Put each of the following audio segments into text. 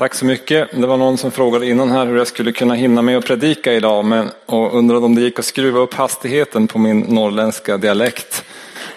Tack så mycket. Det var någon som frågade innan här hur jag skulle kunna hinna med att predika idag men, och undrade om det gick att skruva upp hastigheten på min norrländska dialekt.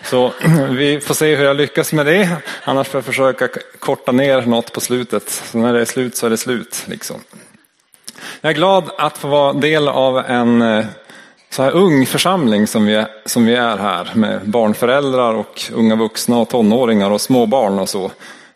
Så vi får se hur jag lyckas med det. Annars får jag försöka korta ner något på slutet. Så när det är slut så är det slut. Liksom. Jag är glad att få vara del av en eh, så här ung församling som vi, är, som vi är här med barnföräldrar och unga vuxna och tonåringar och småbarn och så.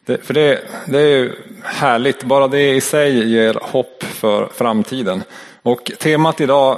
Det, för det, det är härligt, bara det i sig ger hopp för framtiden. Och temat idag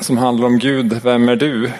som handlar om Gud, vem är du?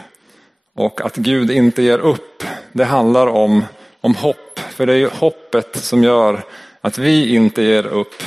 Och att Gud inte ger upp, det handlar om, om hopp. För det är ju hoppet som gör att vi inte ger upp.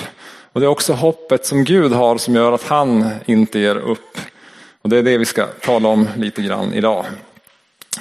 Och det är också hoppet som Gud har som gör att han inte ger upp. Och det är det vi ska tala om lite grann idag.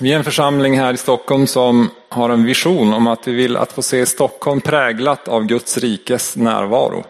Vi är en församling här i Stockholm som har en vision om att vi vill att få se Stockholm präglat av Guds rikes närvaro.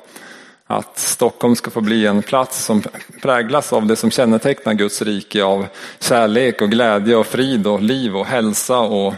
Att Stockholm ska få bli en plats som präglas av det som kännetecknar Guds rike av kärlek och glädje och frid och liv och hälsa och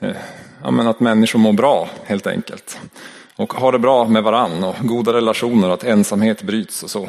eh, ja, att människor mår bra helt enkelt. Och har det bra med varann och goda relationer och att ensamhet bryts och så.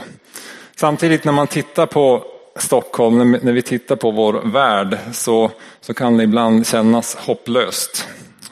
Samtidigt när man tittar på Stockholm, när vi tittar på vår värld så, så kan det ibland kännas hopplöst.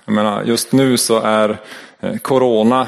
Jag menar, just nu så är eh, corona,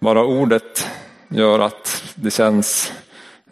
bara ordet gör att det känns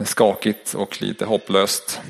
skakigt och lite hopplöst.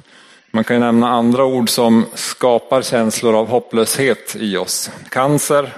Man kan ju nämna andra ord som skapar känslor av hopplöshet i oss. Cancer,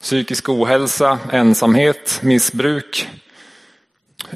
psykisk ohälsa, ensamhet, missbruk,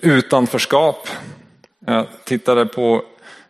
utanförskap. Jag tittade på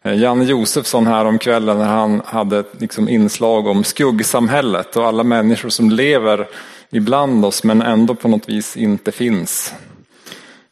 Eh, Janne Josefsson här om kvällen när han hade ett liksom inslag om skuggsamhället och alla människor som lever ibland oss men ändå på något vis inte finns.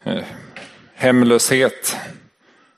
Eh, Hemlöshet.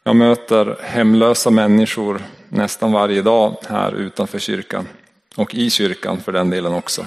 Jag möter hemlösa människor nästan varje dag här utanför kyrkan och i kyrkan för den delen också.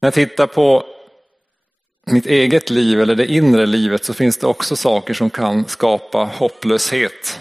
När jag tittar på mitt eget liv eller det inre livet så finns det också saker som kan skapa hopplöshet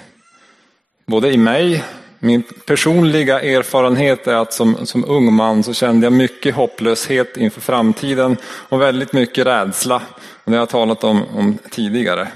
både i mig, min personliga erfarenhet är att som, som ung man så kände jag mycket hopplöshet inför framtiden och väldigt mycket rädsla. Det har jag talat om, om tidigare.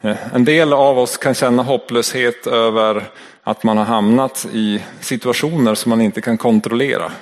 Eh, en del av oss kan känna hopplöshet över att man har hamnat i situationer som man inte kan kontrollera.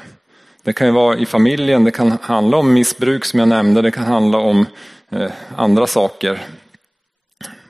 Det kan ju vara i familjen, det kan handla om missbruk som jag nämnde, det kan handla om eh, andra saker.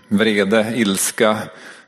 Vrede, ilska,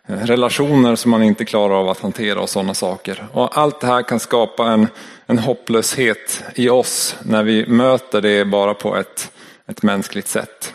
relationer som man inte klarar av att hantera och sådana saker. Och allt det här kan skapa en, en hopplöshet i oss när vi möter det bara på ett, ett mänskligt sätt.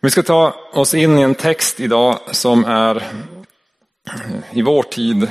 Vi ska ta oss in i en text idag som är i vår tid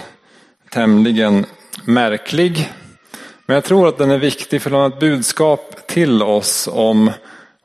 tämligen märklig. Men jag tror att den är viktig för den har ett budskap till oss om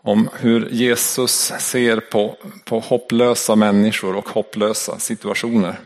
om hur Jesus ser på, på hopplösa människor och hopplösa situationer.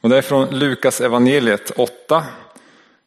Och det är från Lukas evangeliet 8,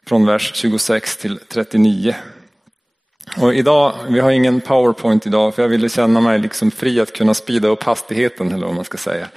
från vers 26 till 39. Och idag, vi har ingen powerpoint idag för jag ville känna mig liksom fri att kunna sprida upp hastigheten eller vad man ska säga.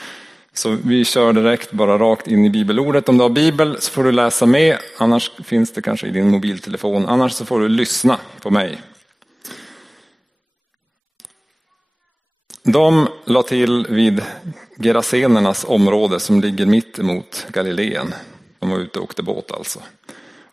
Så vi kör direkt bara rakt in i bibelordet. Om du har bibel så får du läsa med, annars finns det kanske i din mobiltelefon. Annars så får du lyssna på mig. De la till vid Gerasenernas område som ligger mitt emot Galileen. De var ute och åkte båt alltså.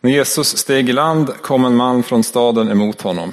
När Jesus steg i land kom en man från staden emot honom.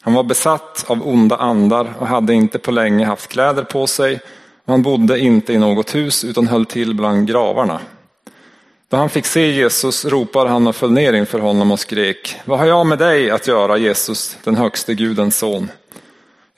Han var besatt av onda andar och hade inte på länge haft kläder på sig och han bodde inte i något hus utan höll till bland gravarna. Då han fick se Jesus ropade han och föll ner inför honom och skrek Vad har jag med dig att göra Jesus, den högste Gudens son?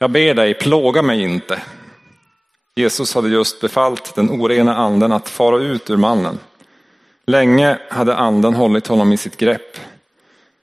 Jag ber dig, plåga mig inte. Jesus hade just befallt den orena anden att fara ut ur mannen. Länge hade anden hållit honom i sitt grepp.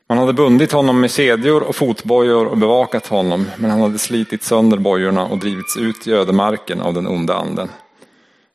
Man hade bundit honom med kedjor och fotbojor och bevakat honom, men han hade slitit sönder bojorna och drivits ut i ödemarken av den onda anden.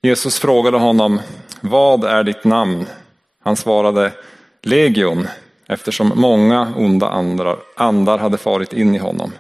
Jesus frågade honom, vad är ditt namn? Han svarade, Legion, eftersom många onda andar, andar hade farit in i honom.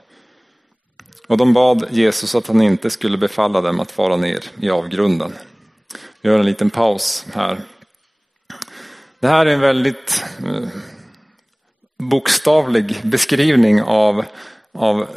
Och de bad Jesus att han inte skulle befalla dem att fara ner i avgrunden. Vi gör en liten paus här. Det här är en väldigt eh, bokstavlig beskrivning av, av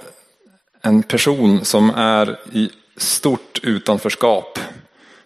en person som är i stort utanförskap.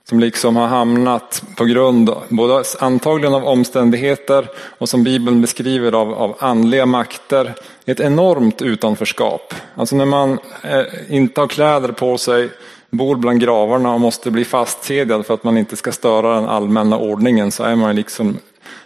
Som liksom har hamnat på grund, både antagligen av omständigheter och som Bibeln beskriver av, av andliga makter, ett enormt utanförskap. Alltså när man eh, inte har kläder på sig, bor bland gravarna och måste bli fastkedjad för att man inte ska störa den allmänna ordningen så är man liksom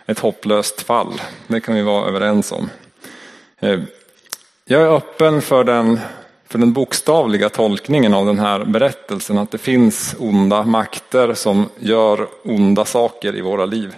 ett hopplöst fall. Det kan vi vara överens om. Eh, jag är öppen för den, för den bokstavliga tolkningen av den här berättelsen, att det finns onda makter som gör onda saker i våra liv.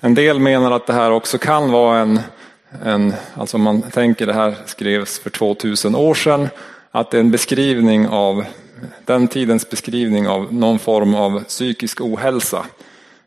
En del menar att det här också kan vara en, en alltså man tänker det här skrevs för 2000 år sedan, att det är en beskrivning av den tidens beskrivning av någon form av psykisk ohälsa.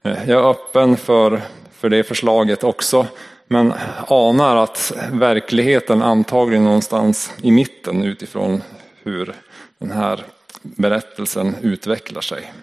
Jag är öppen för, för det förslaget också, men anar att verkligheten antagligen någonstans i mitten utifrån hur den här berättelsen utvecklar sig.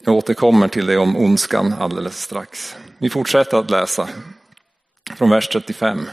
Jag återkommer till det om ondskan alldeles strax. Vi fortsätter att läsa från vers 35.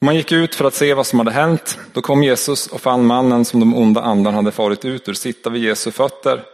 Man gick ut för att se vad som hade hänt. Då kom Jesus och fann mannen som de onda andarna hade farit ut ur sitta vid Jesu fötter.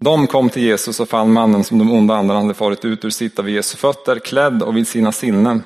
De kom till Jesus och fann mannen som de onda andarna hade farit ut ur sitta vid Jesu fötter, klädd och vid sina sinnen.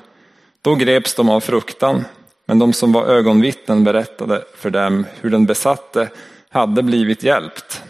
Då greps de av fruktan, men de som var ögonvittnen berättade för dem hur den besatte hade blivit hjälpt.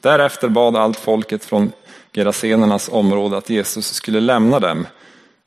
Därefter bad allt folket från Gerasenernas område att Jesus skulle lämna dem,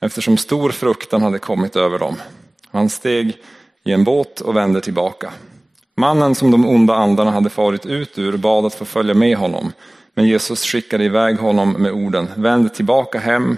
eftersom stor fruktan hade kommit över dem. Han steg i en båt och vände tillbaka. Mannen som de onda andarna hade farit ut ur bad att få följa med honom, men Jesus skickade iväg honom med orden, vänd tillbaka hem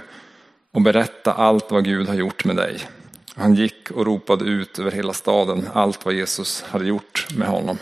och berätta allt vad Gud har gjort med dig. Han gick och ropade ut över hela staden allt vad Jesus hade gjort med honom.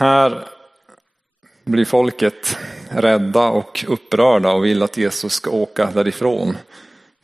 Här blir folket rädda och upprörda och vill att Jesus ska åka därifrån.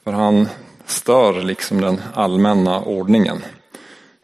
För han stör liksom den allmänna ordningen.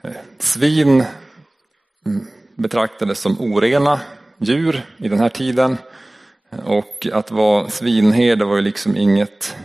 Eh, svin betraktades som orena djur i den här tiden. Och att vara svinherde var ju liksom inget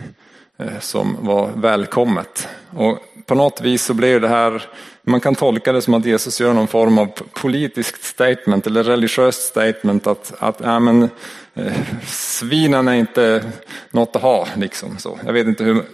eh, som var välkommet. Och på något vis så blev det här, man kan tolka det som att Jesus gör någon form av politiskt statement eller religiöst statement att, att äh, men, eh, svinen är inte något att ha. Liksom, så. Jag vet inte hur,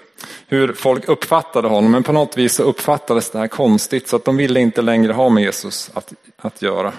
hur folk uppfattade honom, men på något vis så uppfattades det här konstigt så att de ville inte längre ha med Jesus att, att göra.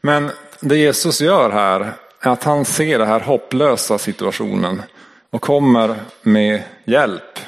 Men det Jesus gör här är att han ser den här hopplösa situationen och kommer med hjälp.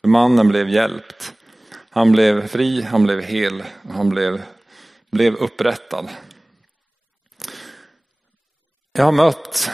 För mannen blev hjälpt. Han blev fri, han blev hel, han blev, blev upprättad. Jag har mött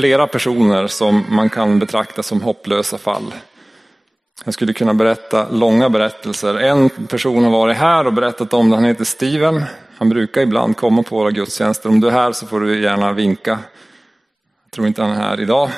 flera personer som man kan betrakta som hopplösa fall. Jag skulle kunna berätta långa berättelser. En person har varit här och berättat om det. Han heter Steven. Han brukar ibland komma på våra gudstjänster. Om du är här så får du gärna vinka. Jag tror inte han är här idag.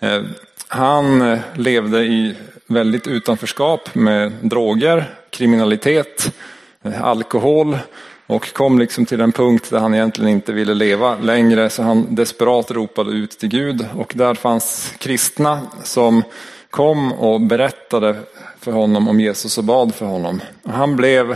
Eh, han eh, levde i väldigt utanförskap med droger, kriminalitet, eh, alkohol och kom liksom till en punkt där han egentligen inte ville leva längre så han desperat ropade ut till Gud och där fanns kristna som kom och berättade för honom om Jesus och bad för honom. Han blev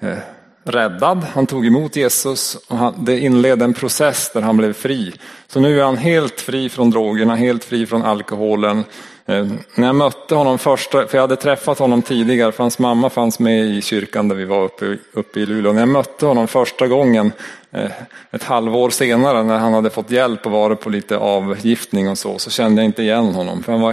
eh, räddad, han tog emot Jesus och han, det inledde en process där han blev fri. Så nu är han helt fri från drogerna, helt fri från alkoholen. Eh, när jag mötte honom första, för jag hade träffat honom tidigare, för hans mamma fanns med i kyrkan där vi var uppe, uppe i Luleå. När jag mötte honom första gången, eh, ett halvår senare när han hade fått hjälp och varit på lite avgiftning och så, så kände jag inte igen honom. För han var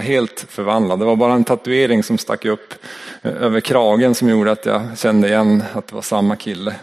helt förvandlad. Det var bara en tatuering som stack upp eh, över kragen som gjorde att jag kände igen att det var samma kille.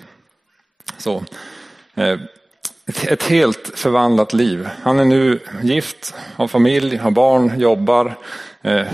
Så ett helt förvandlat liv. Han är nu gift, har familj, har barn, jobbar. Eh,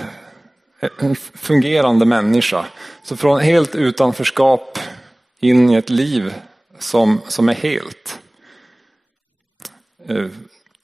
en fungerande människa. Så från helt utanförskap in i ett liv som, som är helt. Eh,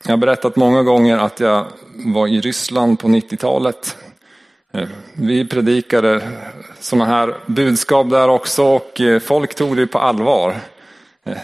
jag har berättat många gånger att jag var i Ryssland på 90-talet. Eh, vi predikade sådana här budskap där också och folk tog det på allvar.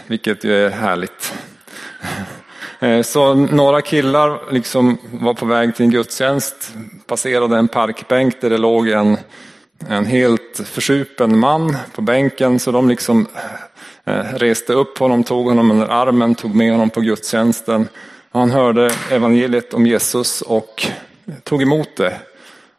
Vilket ju är härligt. Eh, så några killar liksom var på väg till en gudstjänst, passerade en parkbänk där det låg en en helt försupen man på bänken så de liksom eh, reste upp honom, tog honom under armen, tog med honom på gudstjänsten. Han hörde evangeliet om Jesus och tog emot det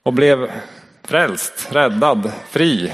och blev frälst, räddad, fri,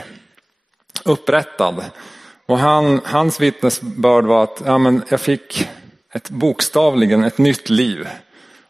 upprättad. Och han, hans vittnesbörd var att ja, men jag fick ett bokstavligen ett nytt liv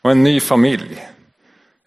och en ny familj.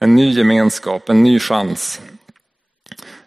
En ny gemenskap, en ny chans.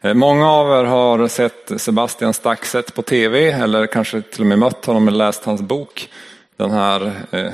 Eh, många av er har sett Sebastian Staxet på tv eller kanske till och med mött honom eller läst hans bok. Den här, eh,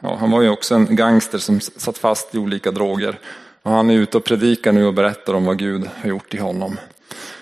ja, han var ju också en gangster som satt fast i olika droger. Och han är ute och predikar nu och berättar om vad Gud har gjort i honom.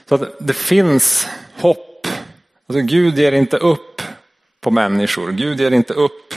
Så att det finns hopp. Alltså Gud ger inte upp på människor. Gud ger inte upp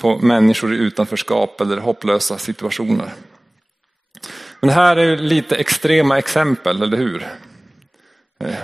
på människor i utanförskap eller hopplösa situationer. Men det här är lite extrema exempel, eller hur? Eh,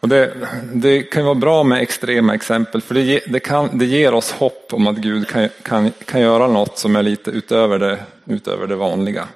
och det, det kan vara bra med extrema exempel för det, det, kan, det ger oss hopp om att Gud kan, kan, kan göra något som är lite utöver det, utöver det vanliga.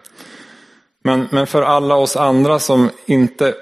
Men, men för alla oss andra som inte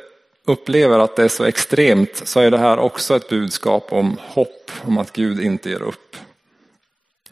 upplever att det är så extremt så är det här också ett budskap om hopp, om att Gud inte ger upp.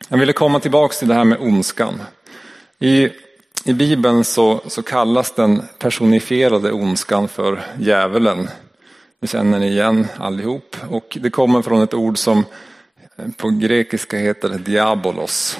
Jag ville komma tillbaka till det här med ondskan. I, i Bibeln så, så kallas den personifierade ondskan för djävulen. Det känner ni igen allihop. Och det kommer från ett ord som på grekiska heter diabolos.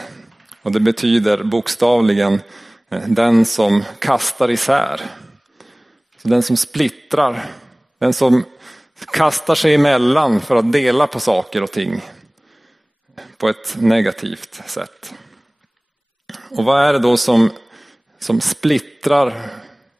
Och det betyder bokstavligen eh, den som kastar isär. Så den som splittrar. Den som kastar sig emellan för att dela på saker och ting på ett negativt sätt. Och vad är det då som, som splittrar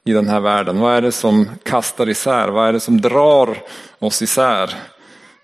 i den här världen? Vad är det som kastar isär? Vad är det som drar oss isär?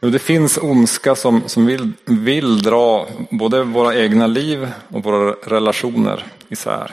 Jo, det finns ondska som, som vill, vill dra både våra egna liv och våra relationer isär.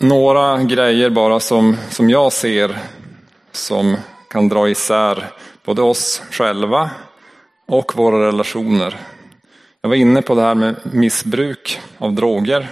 Några grejer bara som, som jag ser som kan dra isär både oss själva och våra relationer. Jag var inne på det här med missbruk av droger.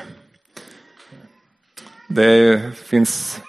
Det finns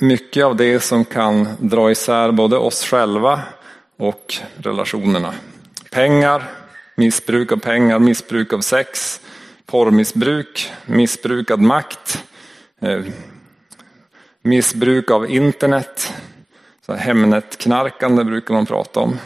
mycket av det som kan dra isär både oss själva och relationerna. Pengar, missbruk av pengar, missbruk av sex, porrmissbruk, missbrukad makt, eh, missbruk av internet, Hemnetknarkande brukar man prata om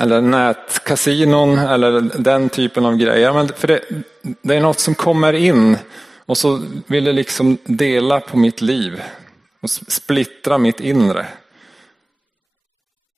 eller nätkasinon eller den typen av grejer. Men för det, det är något som kommer in och så vill det liksom dela på mitt liv och splittra mitt inre.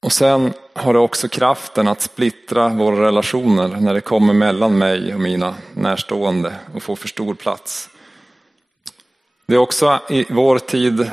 Och sen har det också kraften att splittra våra relationer när det kommer mellan mig och mina närstående och får för stor plats. Det är också i vår tid,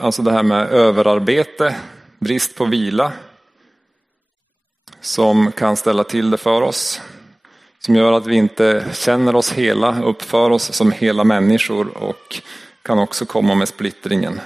alltså det här med överarbete, brist på vila som kan ställa till det för oss. Som gör att vi inte känner oss hela, uppför oss som hela människor och kan också komma med splittringen.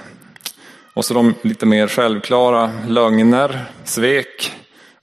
Och så de lite mer självklara lögner, svek,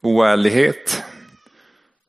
oärlighet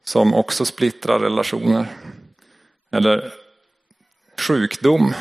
som också splittrar relationer. Eller sjukdom.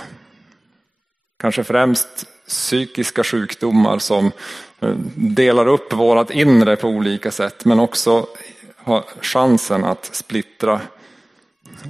Kanske främst psykiska sjukdomar som delar upp vårat inre på olika sätt men också har chansen att splittra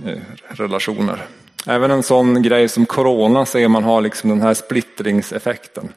eh, relationer. Även en sån grej som corona ser man har liksom den här splittringseffekten.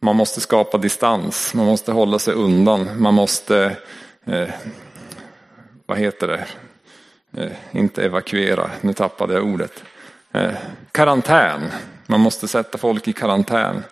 Man måste skapa distans, man måste hålla sig undan, man måste, eh, vad heter det, eh, inte evakuera, nu tappade jag ordet. Eh, karantän, man måste sätta folk i karantän.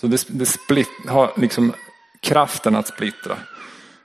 Så det, det split, har liksom kraften att splittra.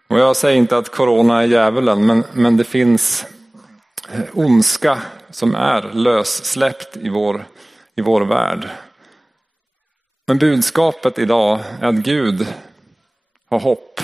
Och jag säger inte att corona är djävulen, men, men det finns eh, ondska som är lössläppt i vår, i vår värld. Men budskapet idag är att Gud har hopp.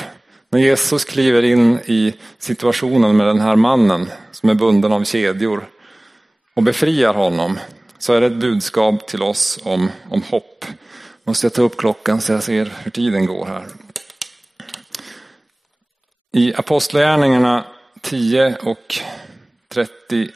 När Jesus kliver in i situationen med den här mannen som är bunden av kedjor och befriar honom så är det ett budskap till oss om, om hopp. Måste jag ta upp klockan så jag ser hur tiden går här. I Apostlagärningarna 10 och 38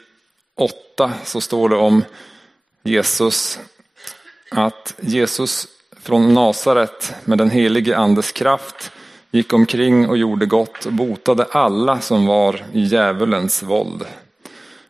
så står det om Jesus. att Jesus från Nasaret med den helige andes kraft gick omkring och gjorde gott och botade alla som var i djävulens våld.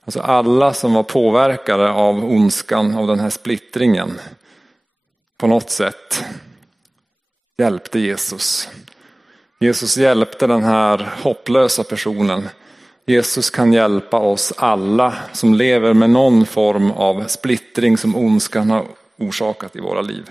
Alltså alla som var påverkade av ondskan, av den här splittringen. På något sätt hjälpte Jesus. Jesus hjälpte den här hopplösa personen. Jesus kan hjälpa oss alla som lever med någon form av splittring som ondskan har orsakat i våra liv.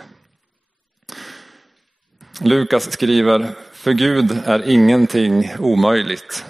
Lukas skriver, för Gud är ingenting omöjligt.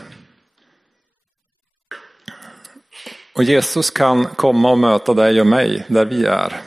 Och Jesus kan komma och möta dig och mig där vi är.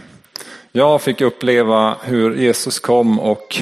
Jag fick uppleva hur Jesus kom och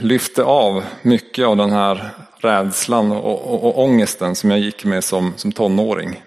lyfte av mycket av den här rädslan och, och, och ångesten som jag gick med som, som tonåring.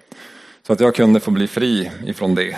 Så att jag kunde få bli fri ifrån det.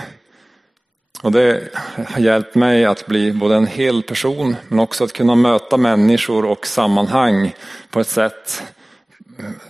Och det har hjälpt mig att bli både en hel person men också att kunna möta människor och sammanhang på ett sätt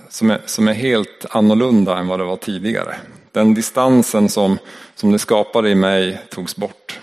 som är, som är helt annorlunda än vad det var tidigare. Den distansen som, som det skapade i mig togs bort.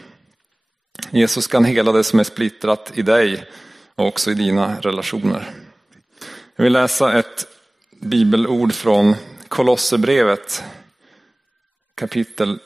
Jesus kan hela det som är splittrat i dig och också i dina relationer. Jag vill läsa ett bibelord från Kolosserbrevet kapitel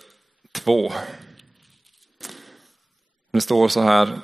2. Det står så här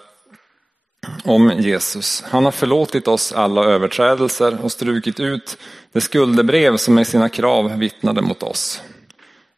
om Jesus. Han har förlåtit oss alla överträdelser och strukit ut det skuldebrev som med sina krav vittnade mot oss.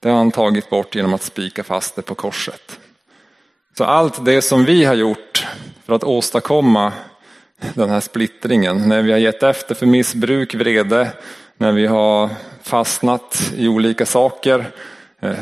Det har han tagit bort genom att spika fast det på korset. Så allt det som vi har gjort för att åstadkomma den här splittringen, när vi har gett efter för missbruk, vrede, när vi har fastnat i olika saker, eh,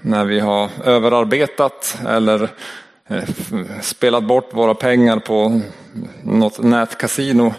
när vi har överarbetat eller eh, spelat bort våra pengar på något nätkasino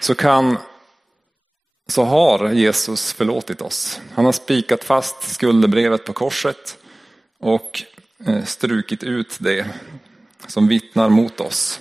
så kan så har Jesus förlåtit oss. Han har spikat fast skuldebrevet på korset och Eh, strukit ut det som vittnar mot oss.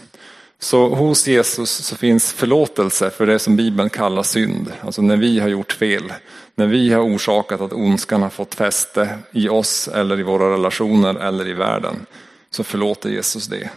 Så hos Jesus så finns förlåtelse för det som Bibeln kallar synd. Alltså när vi har gjort fel. När vi har orsakat att ondskan har fått fäste i oss eller i våra relationer eller i världen. Så förlåter Jesus det.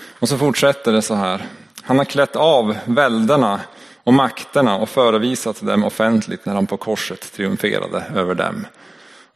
Och så fortsätter det så här. Han har klätt av välderna och makterna och förevisat dem offentligt när han på korset triumferade över dem.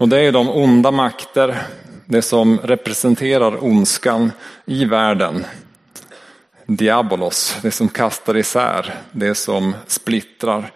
Och det är de onda makter, det som representerar ondskan i världen. Diabolos, det som kastar isär, det som splittrar.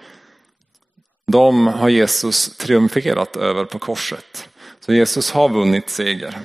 De har Jesus triumferat över på korset. Så Jesus har vunnit seger.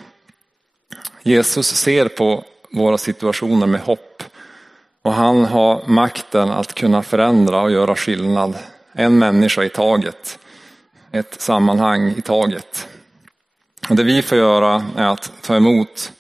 Jesus ser på våra situationer med hopp och han har makten att kunna förändra och göra skillnad. En människa i taget. Ett sammanhang i taget. Och det vi får göra är att ta emot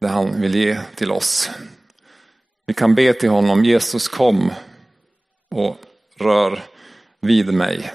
det han vill ge till oss. Vi kan be till honom, Jesus kom och rör vid mig.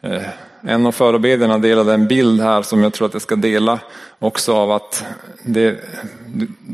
Eh, en av förebedjarna delade en bild här som jag tror att jag ska dela också av att det,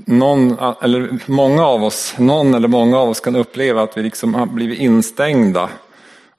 någon, eller många av oss, någon eller många av oss kan uppleva att vi liksom har blivit instängda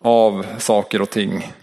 av saker och ting.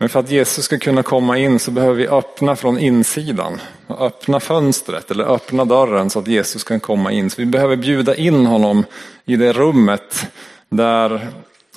Men för att Jesus ska kunna komma in så behöver vi öppna från insidan. Öppna fönstret eller öppna dörren så att Jesus kan komma in. Så vi behöver bjuda in honom i det rummet där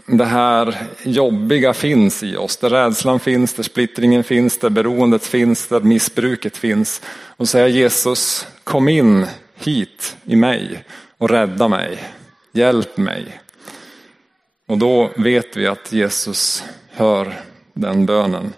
det här jobbiga finns i oss. Där rädslan finns, där splittringen finns, där beroendet finns, där missbruket finns. Och säga Jesus, kom in hit i mig och rädda mig. Hjälp mig. Och då vet vi att Jesus hör den bönen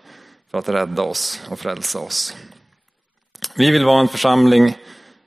för att rädda oss och frälsa oss. Vi vill vara en församling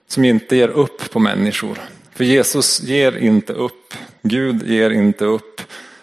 som inte ger upp på människor. För Jesus ger inte upp. Gud ger inte upp.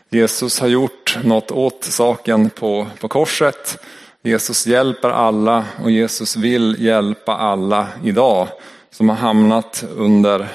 Jesus har gjort något åt saken på, på korset. Jesus hjälper alla och Jesus vill hjälpa alla idag som har hamnat under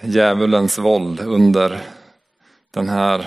djävulens våld, under den här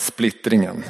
splittringen,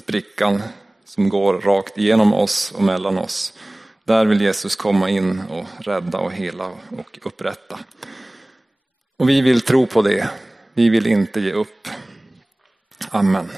sprickan som går rakt igenom oss och mellan oss. Där vill Jesus komma in och rädda och hela och upprätta. Och vi vill tro på det. Vi vill inte ge upp. Amen.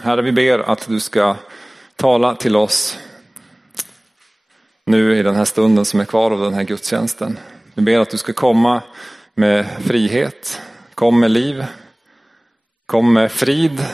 Herre, vi ber att du ska tala till oss nu i den här stunden som är kvar av den här gudstjänsten. Vi ber att du ska komma med frihet, kom med liv, kom med frid.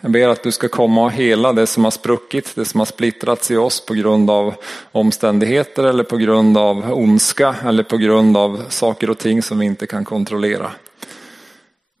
Jag ber att du ska komma och hela det som har spruckit, det som har splittrats i oss på grund av omständigheter eller på grund av ondska eller på grund av saker och ting som vi inte kan kontrollera.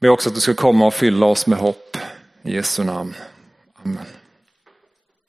Jag ber också att du ska komma och fylla oss med hopp. I Jesu namn. Amen.